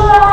Whoa!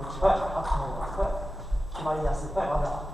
持ちは悪名が決まりやすい。まだ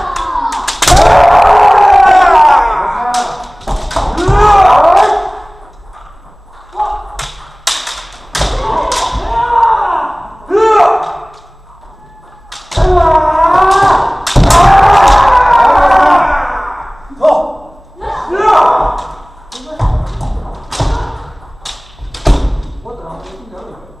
我等下回去聊聊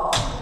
all.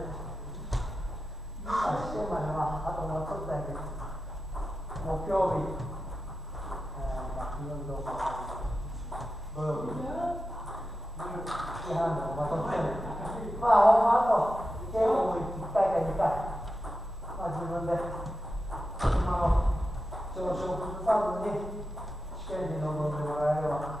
試験に臨んでもらえれば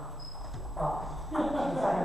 まあ小さい。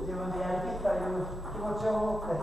自分でやりきったい。う気持ちを持って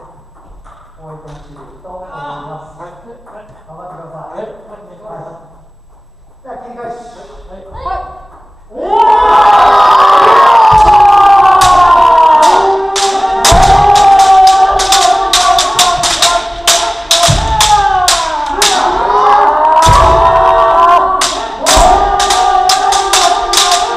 終えてほしい。と思い。ます。頑張ってください。はい。じゃあ切り返し。はい。